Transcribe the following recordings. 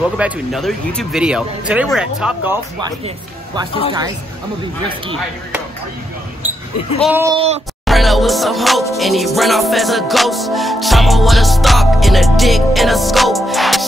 Welcome back to another YouTube video. Today we're at Top Golf. Watch this. Watch this, guys. I'm gonna be risky. Oh! Ran up with some hope and he ran off as a ghost. Chopper with a stock and a dick and a scope.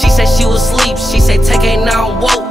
She said she was asleep. She said take a now woke.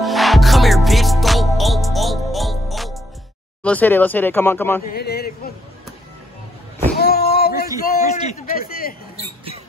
Come here, bitch. Go. Oh, oh, oh, oh, oh. Let's hit it, let's hit it. Come on, come on. Hit it, hit it, come on. Oh, risky, risky. That's the best hit.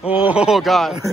Oh, oh, God.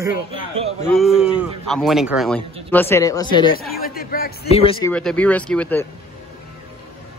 Ooh, I'm winning currently. Let's hit it, let's hit it. Risky with it, Braxton. Be risky with it, be risky with it.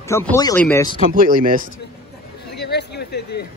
Completely missed, completely missed. Get risky with it, dude.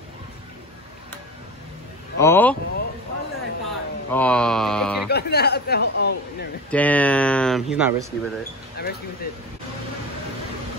Oh? Why did I thought? Oh. Go that, up that hole. Oh. Damn, he's not risky with it. I'm risky with it.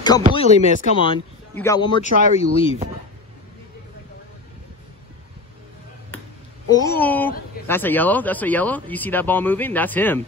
Completely missed, come on. You got one more try or you leave. Oh, that's a yellow. That's a yellow. You see that ball moving? That's him.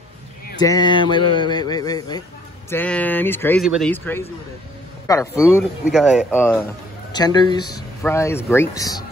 Damn. Wait, wait, wait, wait, wait, wait. Damn, he's crazy with it. He's crazy with it. Got our food. We got uh, tenders, fries, grapes,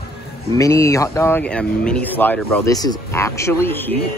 mini hot dog, and a mini slider, bro. This is actually heat.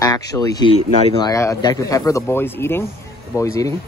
Actually heat. Not even like a Dr. Pepper. The boys eating. The boys eating.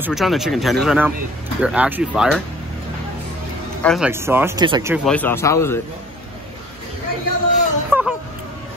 So we're trying the chicken tenders right now. They're actually fire. That's like sauce. Tastes like Chick-fil-A sauce. How is it?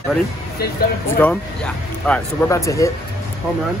Ready? It's going? Yeah. All right, so we're about to hit home run.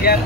Yeah.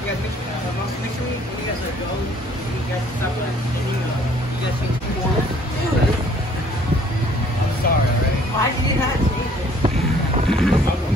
You guys make, uh, sure you guys are going, you guys stop and you, you guys change the problem.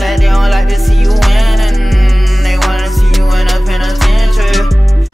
That they don't like to see you winning. They wanna see you in a penitentiary.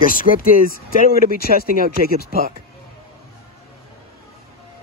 Your script is today we're to be testing out Jacob's puck.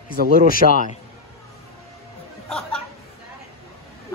He's a little shy.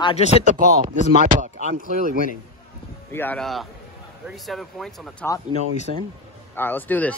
I just hit the ball. This is my puck. I'm clearly winning. We got uh 37 points on the top. You know what he's saying? All right, let's do this.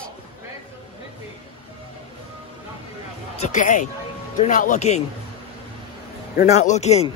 It's okay. They're not looking. They're not looking.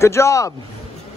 Good job.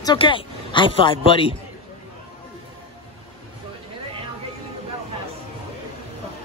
It's okay. High five, buddy.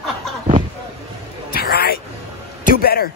All right. Do better.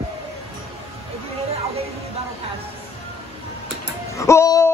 Oh!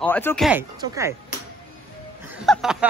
Oh, it's okay. It's okay.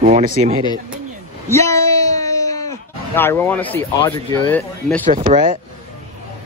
we want to see him hit it. Yeah! All right, we want to see Audrey do it. Mr. Threat.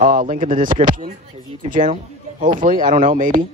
Uh, link in the description. His YouTube channel. Hopefully, I don't know, maybe.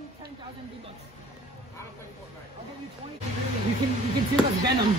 You can, you can feel the venom.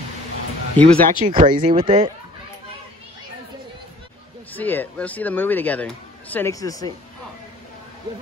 He was actually crazy with it. See it. Let's see the movie together. Sit next to the scene.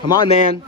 Come on, man.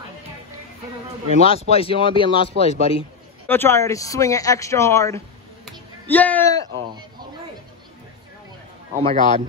You're in last place. You don't want to be in last place, buddy. Go try already. Swing it extra hard. Yeah! Oh. Oh my god.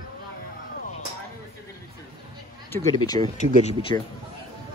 Too good to be true. Too good to be true.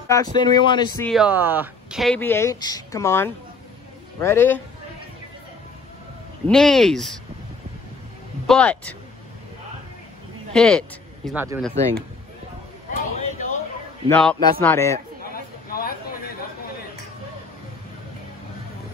Next thing we want to see uh KBH. Come on. Ready? Knees. Butt. Hit. He's not doing a thing. No, that's not it.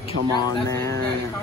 Come on, man.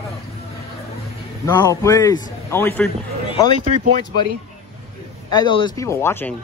No, please. Only three. Only three points, buddy. Hey, though, there's people watching.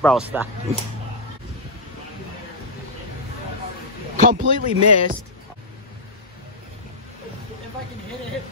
Bro, stop. Completely missed. If I can hit it.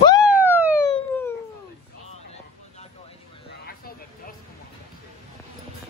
Woo!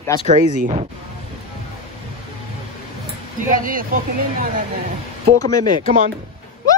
That's crazy. You gotta do the full commitment on that man. Full commitment. Come on. Woo!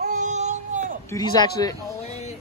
Oh! Dude, he's oh, actually. Oh, wait.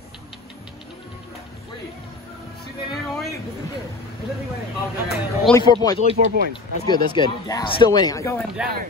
Only four points. Only four points. That's good. That's good. Still winning. I- Going down.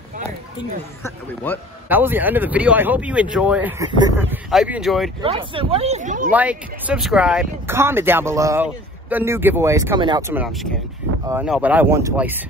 Wait, what? That was the end of the video. I hope you enjoyed. I hope you enjoyed. Bronson, what are you doing? Like, subscribe, comment down below. The new giveaways coming out tomorrow. I'm just kidding. Uh, no, but I won twice.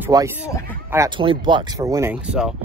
Twice. I got 20 bucks for winning. So,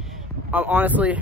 I'm honestly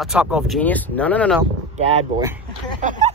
a top golf genius. No, no, no, no. Bad boy.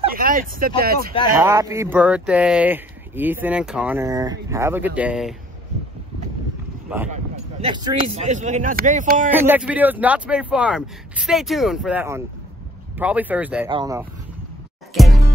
Stepdad. Happy birthday, Ethan and Connor. Have a good day. Bye. Next tree is, is looking not very far. Next video is Knott's Berry Farm. Stay tuned for that on probably Thursday. I don't know.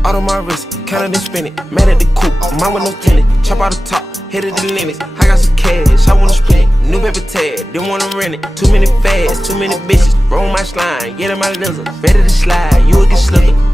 Out on my wrist, counted and spin it. Mad at the coupe, mine with no tenant. Chop out the top, hit it the limits. I got some cash, I wanna spend it. New paper tag, didn't wanna rent it. Too many fads, too many bitches. Roll my slime, get in my lizard. Ready to slide, you will get slicker.